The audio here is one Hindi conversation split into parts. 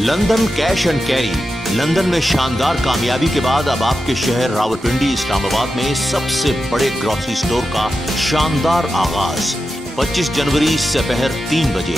London cash and carry. London में शानदार कामयाबी के बाद अब आपके शहर रावलपिंडी, इस्लामाबाद में सबसे बड़े ग्रॉसरी स्टोर का शानदार आगाज़। 25 जनवरी सपहर तीन बजे,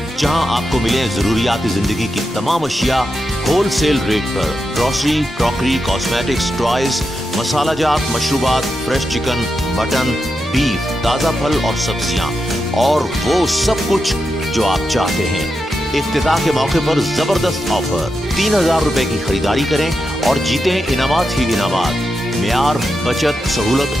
जहाँ आपको मिले जरूरियात ज़िंदगी की तमाम अशिया होलसेल रेट पर। ग्रॉसरी क्रॉकरी कॉस्मेटिक्स टॉयज मसाला जात, मशरूबात फ्रेश चिकन मटन बीफ ताज़ा फल और सब्ज़ियाँ। और वो सब कुछ जो आप चाहते हैं। इफ्तिताह के मौके पर ज़बरदस्त ऑफ़र। तीन हज़ार रूपए की खरीदारी करें और जीते इनामात ही इनामत। मैार बचत, सहूलत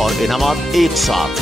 और इनामत एक साथ।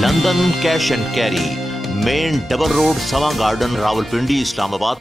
London cash and carry, main double road Sawa garden, Rawalpindi, Islamabad.